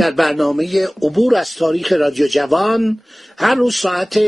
در برنامه عبور از تاریخ رادیو جوان هر روز ساعت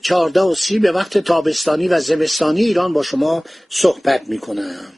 چهارده و سی به وقت تابستانی و زمستانی ایران با شما صحبت می کنم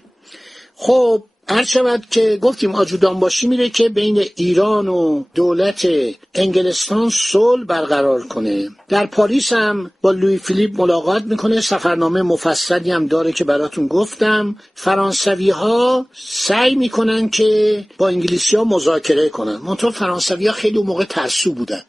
خب هر شود که گفتیم آجودان باشی میره که بین ایران و دولت انگلستان صلح برقرار کنه. در پاریس هم با لوی فیلیپ ملاقات می‌کنه. سفرنامه مفصلی هم داره که براتون گفتم. فرانسوی ها سعی می‌کنن که با انگلیسی ها مذاکره کنن. منطقه فرانسوی ها خیلی اون موقع ترسو بودن.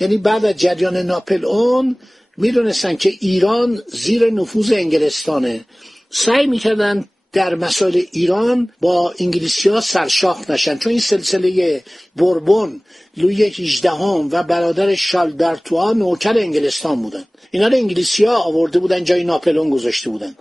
یعنی بعد از جریان ناپل اون می‌دونستن که ایران زیر نفوذ انگلستانه. سعی می‌کردن در مسائل ایران با انگلیسی ها سرشاخ نشن. چون این سلسله بربون لوی 18 هم و برادر شالبرتوها نوکر انگلستان بودن. اینا رو انگلیسی ها آورده بودن جای ناپلون گذاشته بودن.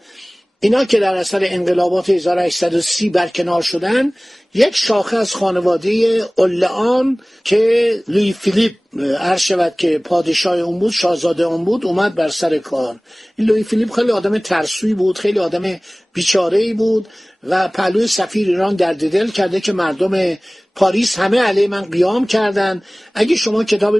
اینا که در اثر انقلابات 1830 برکنار شدن یک شاخه از خانواده اولعان که لوی فیلیپ عرض شود که پادشاه اون بود شاهزاده اون بود اومد بر سر کار. این لوی فیلیپ خیلی آدم ترسوی بود خیلی آدم بیچاره ای بود و پهلوی سفیر ایران درد دل کرده که مردم پاریس همه علیه من قیام کردن. اگه شما کتاب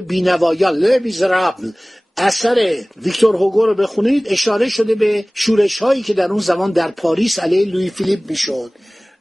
بینوایان Les Misérables اثر ویکتور هوگو رو بخونید اشاره شده به شورش هایی که در اون زمان در پاریس علیه لوی فیلیپ می‌شد.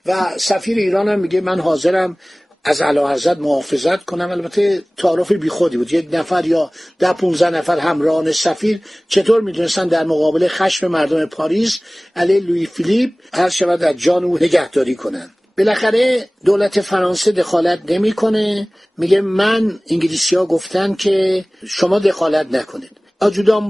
و سفیر ایران هم میگه من حاضرم از علا حضرت محافظت کنم. البته تعارف بیخودی بود. یک نفر یا ده پونزه نفر همراهان سفیر چطور می‌دونستن در مقابل خشم مردم پاریس علیه لوی فیلیپ هر شود از جان او نگهداری کنن بالاخره دولت فرانسه دخالت نمی‌کنه. میگه من انگلیسی ها گفتن که شما دخالت نکنید. آجودان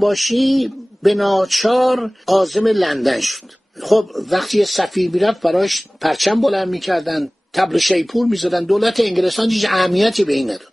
باشی به ناچار آزم لندن شد. خب وقتی سفیر می‌رفت براش پرچم بلند می‌کردن تبل شیپور می‌زدن. دولت انگلستان هیچ اهمیتی به این نداد.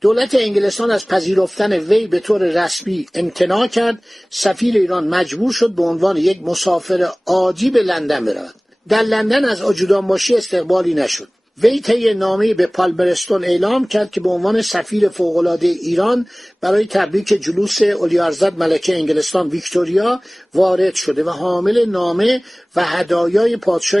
دولت انگلستان از پذیرفتن وی به طور رسمی امتناع کرد. سفیر ایران مجبور شد به عنوان یک مسافر عادی به لندن برود. در لندن از آجودان باشی استقبالی نشد. وی طی نامه به پالمرستون اعلام کرد که به عنوان سفیر فوقالعاده ایران برای تبریک جلوس اولیارزد ملکه انگلستان ویکتوریا وارد شده و حامل نامه و هدایای پادشاه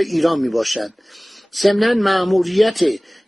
ایران می باشد ضمنا مأموریت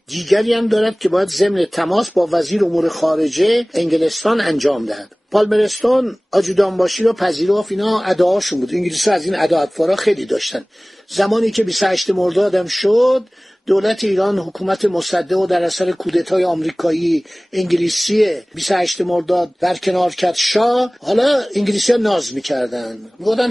دیگری هم دارد که باید ضمن تماس با وزیر امور خارجه انگلستان انجام دهد. پالمرستون آجودانباشی رو پذیرفت اینا ادعاشون بود. انگلیسی از این ادا خیلی داشتن. زمانی که 28 مردادم شد دولت ایران حکومت مصدق و در اثر کودتای آمریکایی انگلیسی 28 مرداد برکنار کرد شاه. حالا انگلیسی ها ناز می‌کردن. می‌گفتن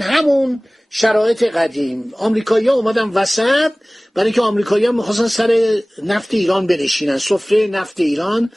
همون شرایط قدیم. آمریکایی ها اومدن وسط برای اینکه آمریکایی ها می‌خواستن سر نفت ایران بنشینن. سفره نفت ایران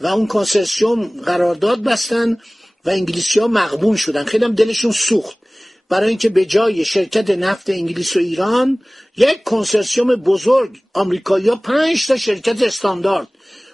و اون کنسرسیوم قرارداد بستن. و انگلیسی ها مغبون شدن. خیلی هم دلشون سوخت. برای اینکه به جای شرکت نفت انگلیس و ایران یک کنسرسیوم بزرگ آمریکایی ها پنج تا شرکت استاندارد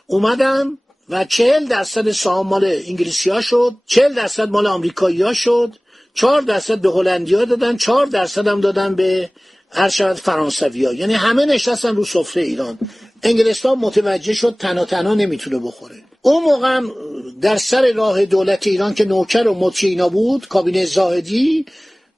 اومدن و چهل درصد سهام مال انگلیسی ها شد چهل درصد مال آمریکایی ها شد چهار درصد به هلندی ها دادن چهار درصد هم دادن به هر شود فرانسوی ها یعنی همه نشستن رو سفره ایران. انگلستان متوجه شد تنها تنها نمی‌تونه بخوره. اون موقع هم در سر راه دولت ایران که نوکر و مطیع اینا بود کابینه زاهدی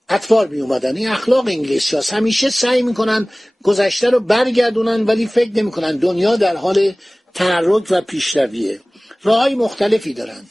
اطفار می اومدن این اخلاق انگلیسی هست همیشه سعی می‌کنن گذشته رو برگردونن ولی فکر نمی‌کنن دنیا در حال تحرک و پیشرویه. راه های مختلفی دارن.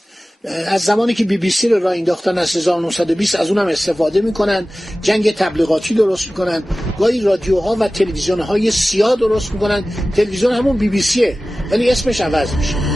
از زمانی که بی بی سی رو راه انداختن از 1920 از اونم استفاده می‌کنن. جنگ تبلیغاتی درست می‌کنن. گاهی رادیوها و تلویزیون های سیاه درست می‌کنن. تلویزیون همون بی بی سیه ولی اسمش عوض میشه.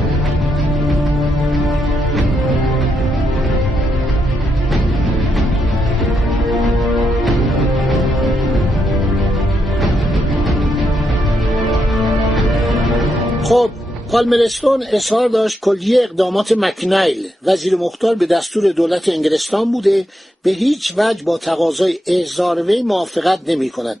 خب پالمرستون اظهار داشت کلیه اقدامات مکنایل. وزیر مختار به دستور دولت انگلستان بوده به هیچ وجه با تقاضای احضار وی موافقت نمی کند.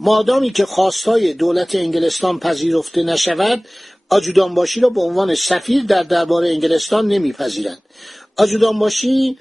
مادامی که خواستای دولت انگلستان پذیرفته نشود آجودانباشی را به عنوان سفیر در دربار انگلستان نمیپذیرند آجودانباشی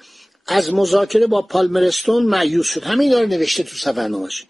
از مذاکره با پالمرستون معیوس شد. همین رو نوشته تو سفرنامه‌اش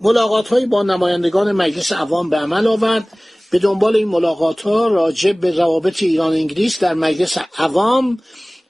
ملاقات با نمایندگان مجلس عوام به عمل آورد. به دنبال این ملاقات ها راجع به روابط ایران انگلیس در مجلس عوام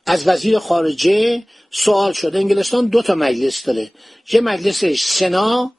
از وزیر خارجه سوال شد انگلستان دو تا مجلس داره. یه مجلس سنا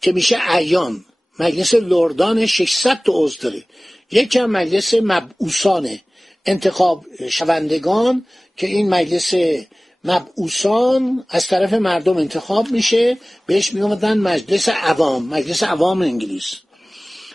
که میشه ایان مجلس لردان 600 تا عضو داره. یکی هم مجلس مبعوثانه. انتخاب شوندگان که این مجلس مبعوثان از طرف مردم انتخاب میشه. بهش می‌گفتن مجلس عوام. مجلس عوام انگلیس.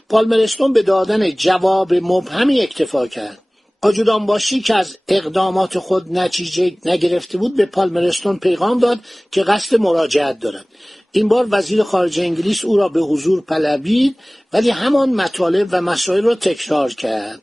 پالمرستون به دادن جواب مبهمی اکتفا کرد. آجودان باشی که از اقدامات خود نتیجه نگرفته بود به پالمرستون پیغام داد که قصد مراجعت دارد. این بار وزیر خارجه انگلیس او را به حضور پلبید ولی همان مطالب و مسائل را تکرار کرد.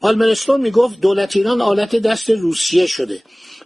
پالمرستون می‌گفت دولت ایران آلت دست روسیه شده.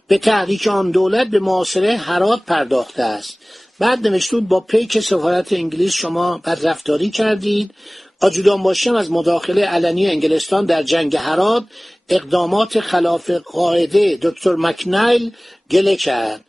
به تحریک آن دولت به معاصره حرات پرداخته است. بعد نوشتود با پیک سفارت انگلیس شما بدرفتاری کردید. آجودان باشیم از مداخله علنی انگلستان در جنگ هرات اقدامات خلاف قاعده دکتر مکنایل گله کرد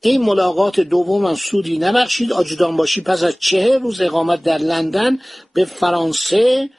این ملاقات دوم سودی نبخشید. آجودان باشی پس از چهر روز اقامت در لندن به فرانسه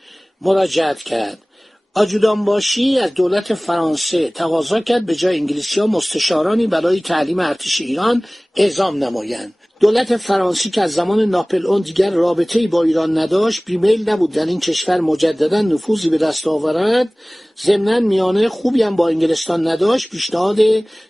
مراجعت کرد. آجودان باشی از دولت فرانسه تقاضا کرد به جای انگلیسی ها مستشارانی برای تعلیم ارتش ایران اعزام نمایند. دولت فرانسی که از زمان ناپل اون دیگر رابطه با ایران نداشت بیمیل نبود در این کشور مجددا نفوذی به دست آورد. ضمنا میانه خوبی هم با انگلستان نداشت پیشنهاد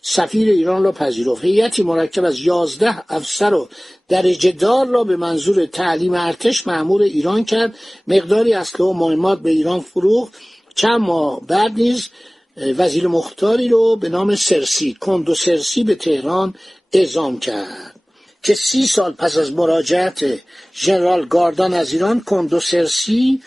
سفیر ایران را پذیرفت. هیئتی مرکب از یازده افسر و درجه دار را به منظور تعلیم ارتش معمور ایران کرد. مقداری اسلحه و مهمات به ایران فروخت. چند ماه بعد نیز وزیر مختاری رو به نام سرسی کندو سرسی به تهران اعزام کرد که سی سال پس از مراجعت ژنرال گاردان از ایران کندو سرسی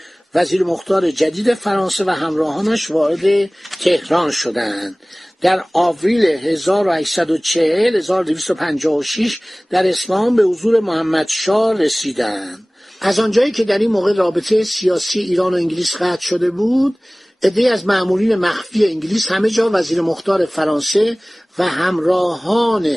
وزیر مختار جدید فرانسه و همراهانش وارد تهران شدند. در آوریل 1840 1256 در اصفهان به حضور محمد شاه رسیدند. از آنجایی که در این موقع رابطه سیاسی ایران و انگلیس قطع شده بود عده از مأمورین مخفی انگلیس همه جا وزیر مختار فرانسه و همراهان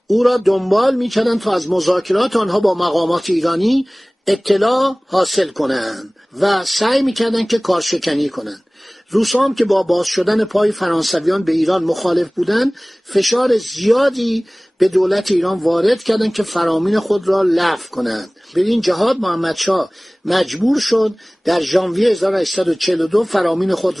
او را دنبال می‌کردند تا از مذاکرات آنها با مقامات ایرانی اطلاع حاصل کنند و سعی می‌کردند که کارشکنی کنند. روسام که با باز شدن پای فرانسویان به ایران مخالف بودند فشار زیادی به دولت ایران وارد کردند که فرامین خود را لغو کنند. به این جهاد محمد شاه مجبور شد در ژانویه 1842 فرامین خود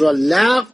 را لغو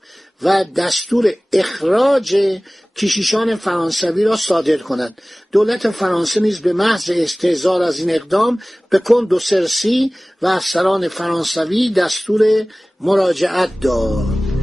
و دستور اخراج کشیشان فرانسوی را صادر کند. دولت فرانسه نیز به محض استهزار از این اقدام به کند و سرسی و افسران فرانسوی دستور مراجعت داد.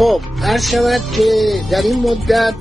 خب عرض شود که در این مدت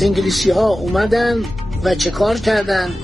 انگلیسی ها اومدن و چه کار کردن؟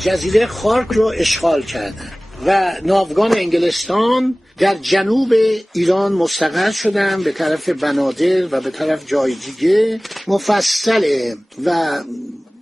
جزیره خارک رو اشغال کردن و ناوگان انگلستان در جنوب ایران مستقر شدن به طرف بنادر و به طرف جای دیگه. مفصله و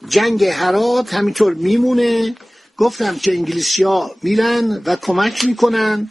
جنگ هرات همینطور میمونه. گفتم که انگلیسی ها میرن و کمک می‌کنن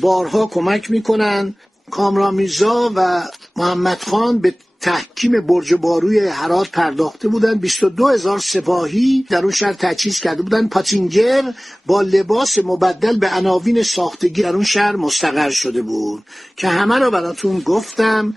بارها کمک می‌کنن. کامران میرزا و محمد خان به تحکیم برج باروی هرات پرداخته بودند. 22 هزار سپاهی در اون شهر تجهیز کرده بودند. پاتینجر با لباس مبدل به عناوین ساختگی در اون شهر مستقر شده بود. که همه را براتون گفتم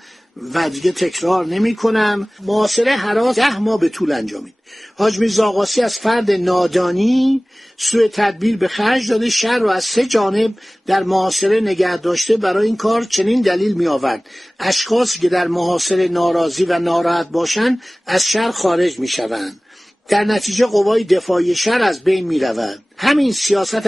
و دیگه تکرار نمی کنم معاصره حراس ده ماه به طول انجامید. حاج میرزا آقاسی از فرد نادانی سوء تدبیر به خرج داده شهر را از سه جانب در محاصره نگه داشته. برای این کار چنین دلیل می آورد اشخاصی که در محاصره ناراضی و ناراحت باشند از شهر خارج می شوند در نتیجه قوای دفاعی شهر از بین می رود. همین سیاست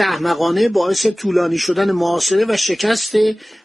احمقانه باعث طولانی شدن معاصره و شکست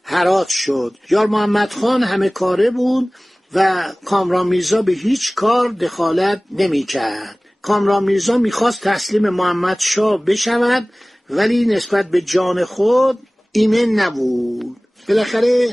هرات شد. یار محمد خان همه کاره بود و کامران میرزا به هیچ کار دخالت نمی کرد کامران میرزا می‌خواست تسلیم محمد شاه بشود ولی نسبت به جان خود ایمن نبود. بالاخره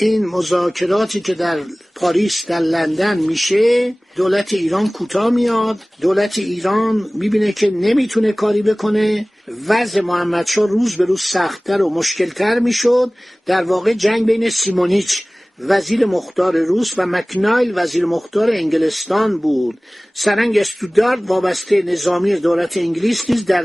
این مذاکراتی که در پاریس در لندن میشه دولت ایران کوتاه میاد. دولت ایران می‌بینه که نمی‌تونه کاری بکنه. وضع محمدشاه روز به روز سختتر و مشکلتر می‌شد. در واقع جنگ بین سیمونیچ وزیر مختار روس و مکنایل وزیر مختار انگلستان بود. سرنگ استودارد وابسته نظامی دولت انگلیس نیز در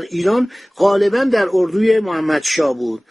ایران غالبا در اردوی محمدشاه بود.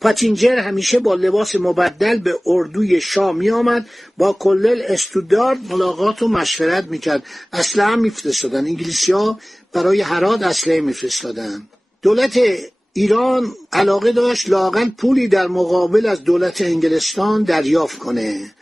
پاتینجر همیشه با لباس مبدل به اردوی شاه می آمد با کلل استودارد ملاقات و مشورت می‌کرد. اسلحه هم میفرستادن. انگلیسی ها برای هرات اسلحه میفرستادن. دولت ایران علاقه داشت لاقل پولی در مقابل از دولت انگلستان دریافت کنه.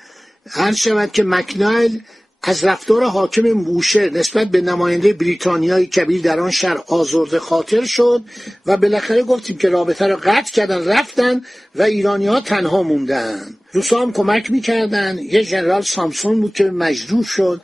هر شود که مکنایل از رفتار حاکم موشر نسبت به نماینده بریتانیای کبیر در آن شهر آزرده خاطر شد و بالاخره گفتیم که رابطه را قطع کردن رفتن و ایرانی ها تنها موندن. روسا هم کمک می‌کردن. یه جنرال سامسون بود که مجروح شد.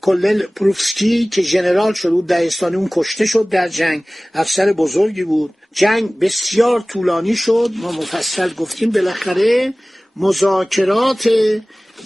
کلل پروفسکی که ژنرال شد بود دهستانی اون کشته شد در جنگ. افسر بزرگی بود. جنگ بسیار طولانی شد. ما مفصل گفتیم. بالاخره مذاکرات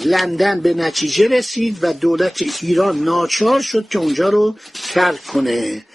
لندن به نتیجه رسید و دولت ایران ناچار شد که اونجا رو ترک کنه.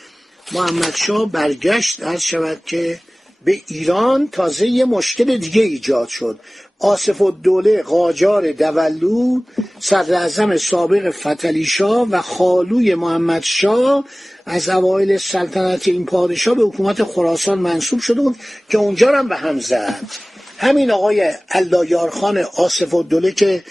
محمد شاه برگشت از شود که به ایران تازه یه مشکل دیگه ایجاد شد. آصف الدوله قاجار دولو صدر سابق فتلی شاه و خالوی محمد شاه از اوایل سلطنت این پادشاه به حکومت خراسان منصوب شده بود که اونجا هم به هم زد. همین آقای اللایارخان آصف الدوله که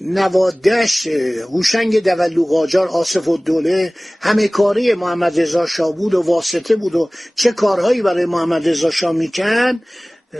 نوادش هوشنگ دولو قاجار آصف الدوله همه کاری محمد رضا شاه بود و واسطه بود و چه کارهایی برای محمد رضا شاه می‌کرد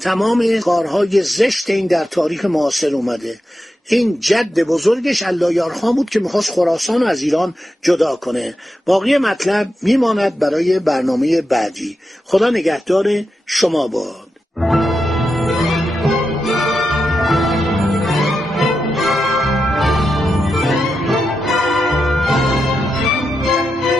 تمام کارهای زشت این در تاریخ معاصر اومده. این جد بزرگش اللایارخان بود که می‌خواست خراسان از ایران جدا کنه. باقی مطلب میماند برای برنامه بعدی. خدا نگهدار شما باد